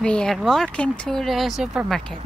We are walking to the supermarket.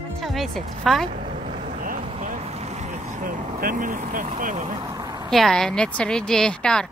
What time is it? Five? Yeah, five. It's uh, ten minutes past five, I think. Yeah, and it's already dark.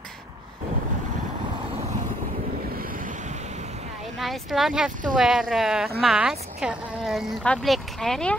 Yeah, in Iceland, have to wear a mask in public area.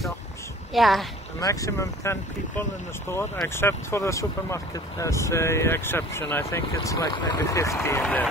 Shops. Yeah, maximum 10 people in the store, except for the supermarket as a exception. I think it's like maybe 50 in there.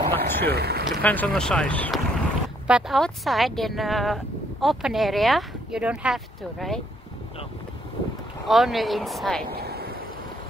I'm not sure. Depends on the size. but outside in a open area, you don't have to, right? No. Only inside.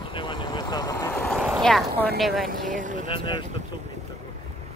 Only when you're with other people. Yeah, only when you. And then there's the two meter.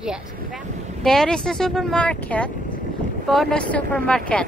Yes. There is a supermarket. Bonus supermarket.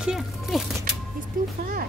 Can't. It's too far.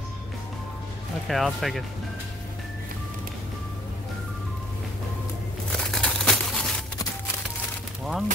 Okay, I'll take it. One.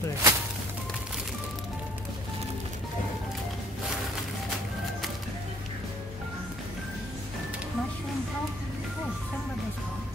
Three. Mushroom tofu. Oh, somebody's.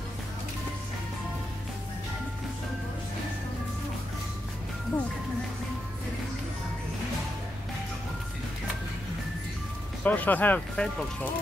We also have table this.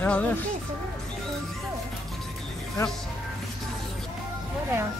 Yeah, this. Yeah. What else?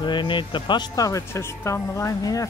We need the pasta, which is down the line here.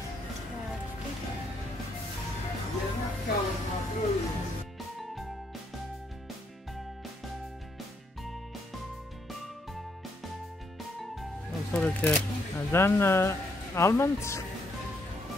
And then uh, almonds.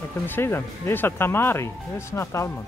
I can see them. These are tamari. This is not almond.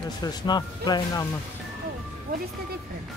This is not plain almond. Oh, what is the difference?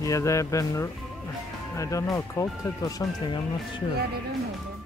Yeah, they've been, I don't know, coated or something. I'm not sure. Yeah, they don't know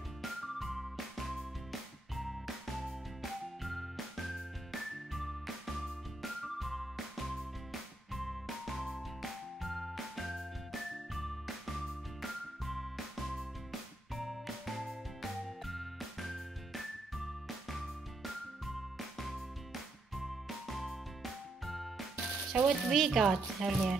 So what we got earlier?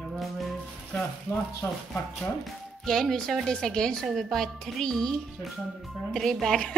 Yeah, well, we got lots of pak choy. Again, we saw this again, so we bought three, 600 grams. three bags.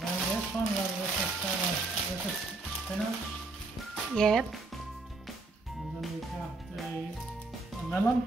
And then this one, well, this is kind of, this is spinach. yep, And then we got a, a melon.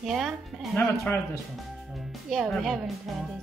yeah. Never tried this one. So Yeah, we haven't tried it.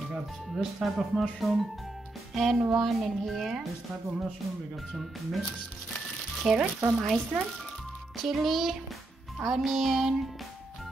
We got this type of mushroom, And one in here. this type of mushroom. We got some mixed. Carrot from Iceland. Chili, onion,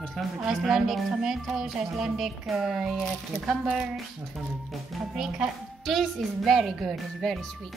Icelandic, Icelandic tomato, tomatoes, Icelandic uh, yeah, cucumbers, Icelandic paprika, paprika. This is very good. It's very sweet.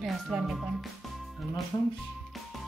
The Icelandic one. and mushrooms,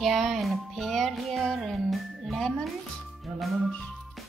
Yeah, and a pear here, and lemons, yeah, lemons,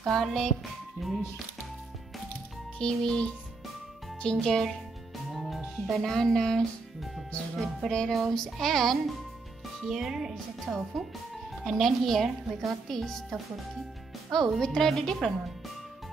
garlic, kiwis, kiwis, ginger, bananas, bananas, sweet potatoes, and here is a tofu. And then here we got this tofu. Oh, we tried a different one.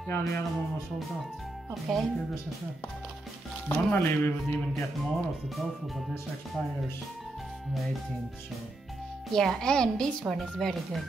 Yeah, the other one was sold out. Okay. Give this a shot. Normally we would even get more of the tofu, but this expires on the 18th, so Yeah, and this one is very good.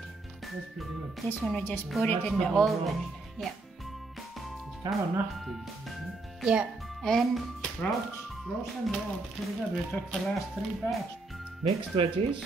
that's pretty good. This one we just put it in the the oven. roast. Yeah. It's kind of nutty. Yeah, and Sprouts, frozen, they're pretty good. We took the last three bags. Mixed veggies.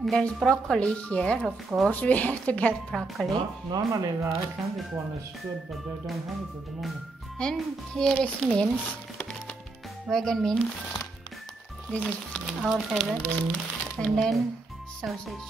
And there's broccoli here, of course. We have to get broccoli. No, normally the Icelandic one is good, but they don't have it at the moment. And here is mince, vegan mince. This is our favorite. Then And then sausage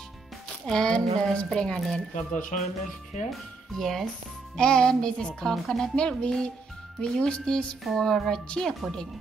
and uh, spring onion. got the soy milk here. Yes. And this is Coconut. coconut milk. We we use this for uh, chia pudding.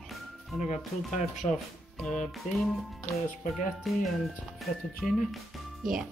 And we got two types of uh, bean uh, spaghetti and fettuccine. Yeah.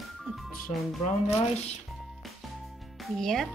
Some brown rice. Yep.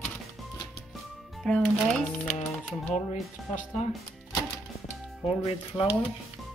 Brown rice. and uh, some whole wheat pasta, whole wheat flour,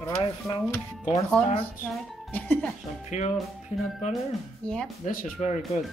rye flour, cornstarch, Cornstarch. some pure peanut butter. yep. This is very good.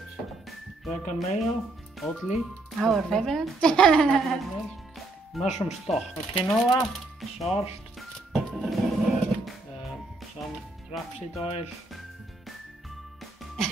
Vegan mayo, Oatly, Our favorite. Mushroom stock, quinoa, uh, some rapeseed oil,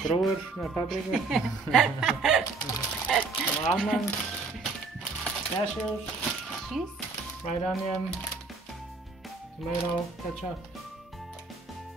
brúur með papriku, some almonds, cashews, Cheese. fried onion, tomato, ketchup,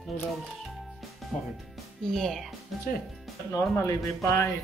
noodles, coffee. Yeah. That's it. Normally we buy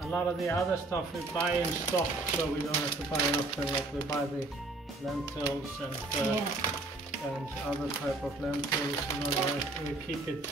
a lot of the other stuff we buy in stock, so we don't have to buy often. Like we buy the lentils and uh, Yeah. and other type of lentils. You know, we, keep it.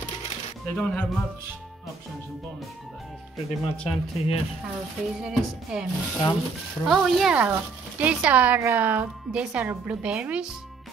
They don't have much options and bonus for that. It's pretty much empty here. Our freezer is empty. Some fruit. Oh yeah, these are uh, these are blueberries,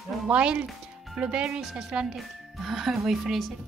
Yeah. wild blueberries, Icelandic. we freeze it.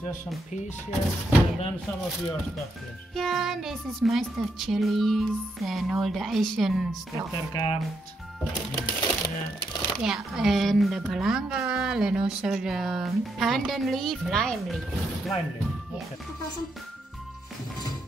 Just some peas here, and then some of your stuff here. Yeah, and this is my stuff, chilies and all the Asian stuff. Bitter. Yeah. Yeah, and the galanga, and also the pandan leaf, lime leaf. Blindly. Yeah. Okay.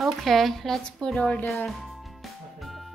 Okay, let's put all the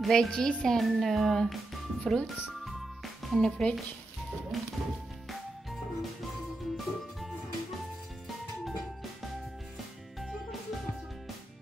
veggies and uh, fruits in the fridge.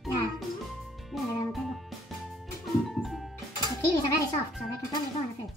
Yeah. The kiwis are very soft, so they can probably go in the fridge.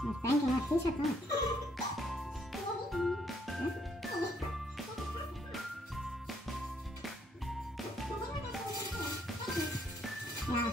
Smells banking hot t-shirt on. Yeah.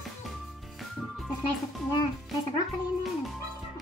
Just place the, yeah, place the broccoli in there and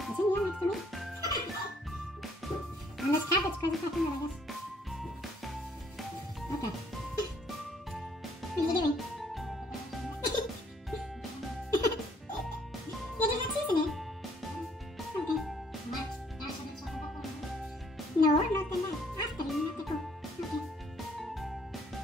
it's in here next to me. And there's cabbage, it back in there, I guess.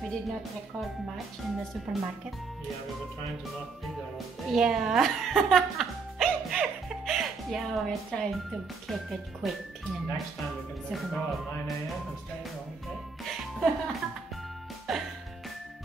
We did not record much in the supermarket. Yeah, we were trying to not be there all day. Yeah. yeah, we're trying to keep it quick. Next time we can make a Super call at 9 a.m. and stay the whole day.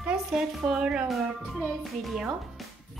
That's it for our today's video.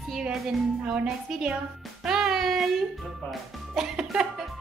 See you guys in our next video. Bye. Goodbye.